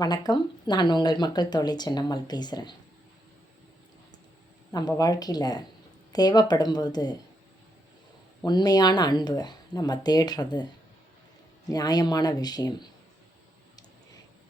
வணக்கம். நான் உங்கள் மக்கள் தோழி சின்னம்மாள் பேசுகிறேன் நம்ம வாழ்க்கையில் தேவைப்படும்போது உண்மையான அன்பு நம்ம தேடுறது நியாயமான விஷயம்.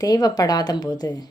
தேவைப்படாத போது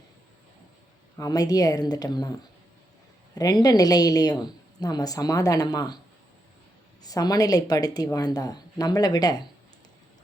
அமைதியாக இருந்துட்டோம்னா ரெண்டு நிலையிலையும் நாம் சமாதானமாக சமநிலைப்படுத்தி வாழ்ந்தால் நம்மளை விட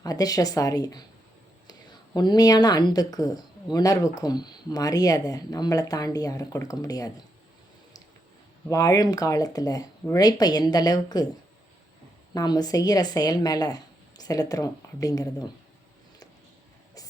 அதிர்ஷ்டசாரி உண்மையான அன்புக்கு உணர்வுக்கும் மரியாதை நம்மளை தாண்டி யாரும் கொடுக்க முடியாது. வாழும் காலத்தில் உழைப்பை எந்த அளவுக்கு நாம் செய்கிற செயல் மேலே செலுத்துகிறோம் அப்படிங்கிறதும்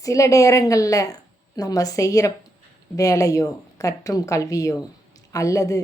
சில நேரங்களில் நம்ம செய்கிற வேலையோ கற்றும் கல்வியோ அல்லது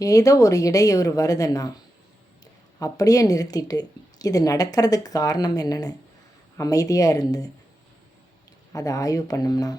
ஏதோ ஒரு இடையூறு வருதுன்னா அப்படியே நிறுத்திட்டு இது நடக்கிறதுக்கு காரணம் என்னென்னு அமைதியாக இருந்து அதை ஆய்வு பண்ணோம்னா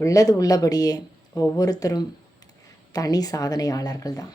உள்ளது உள்ளபடியே ஒவ்வொருத்தரும் தனி சாதனையாளர்கள் தான்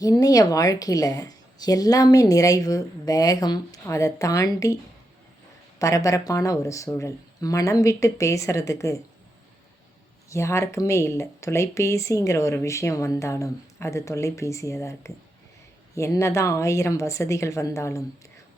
இன்றைய வாழ்க்கையில் எல்லாமே நிறைவு வேகம் அதை தாண்டி பரபரப்பான ஒரு சூழல். மனம் விட்டு பேசுகிறதுக்கு யாருக்குமே இல்லை. தொலைபேசிங்கிற ஒரு விஷயம் வந்தாலும் அது தொலைபேசியாக தான் இருக்குது என்ன தான் ஆயிரம் வசதிகள் வந்தாலும்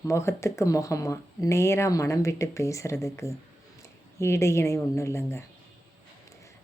முகத்துக்கு முகமாக நேராக மனம் விட்டு பேசுகிறதுக்கு ஈடு இணை ஒன்றும் இல்லைங்க.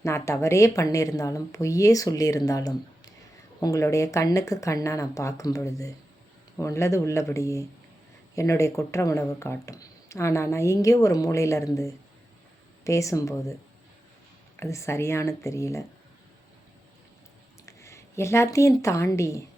நான் தவறே பண்ணியிருந்தாலும் பொய்யே சொல்லியிருந்தாலும் உங்களுடைய கண்ணுக்கு கண்ணாக நான் பார்க்கும் பொழுது உள்ளது உள்ளபடியே என்னுடைய குற்ற உணவு காட்டும். ஆனால் நான் எங்கேயோ ஒரு மூலையிலேருந்து பேசும்போது அது சரியான தெரியல. எல்லாத்தையும் தாண்டி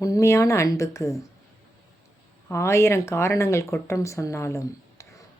உண்மையான அன்புக்கு ஆயிரம் காரணங்கள் குற்றம் சொன்னாலும்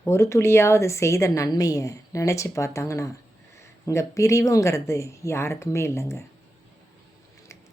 ஒரு துளியாவது செய்த நன்மையை நினச்சி பார்த்தாங்கன்னா இங்கே பிரிவுங்கிறது யாருக்குமே இல்லைங்க.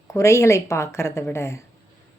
குறைகளை பார்க்குறத விட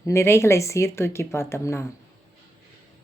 நிறைகளை சீர்தூக்கி பார்த்தோம்னா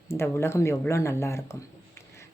இந்த உலகம் எவ்வளோ நல்லா இருக்கும்.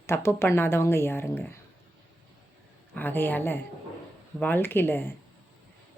தப்பு பண்ணாதவங்க யாருங்க? ஆகையால் வாழ்க்கையில்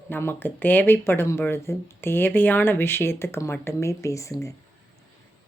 நமக்கு தேவைப்படும் பொழுது தேவையான விஷயத்துக்கு மட்டுமே பேசுங்க.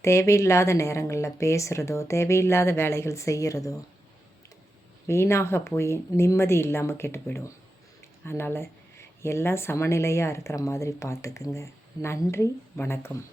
தேவையில்லாத நேரங்களில் பேசுகிறதோ தேவையில்லாத வேலைகள் செய்கிறதோ வீணாக போய் நிம்மதி இல்லாமல் கெட்டு போயிடும். அதனால் எல்லாம் சமநிலையாக இருக்கிற மாதிரி பார்த்துக்குங்க நன்றி வணக்கம்.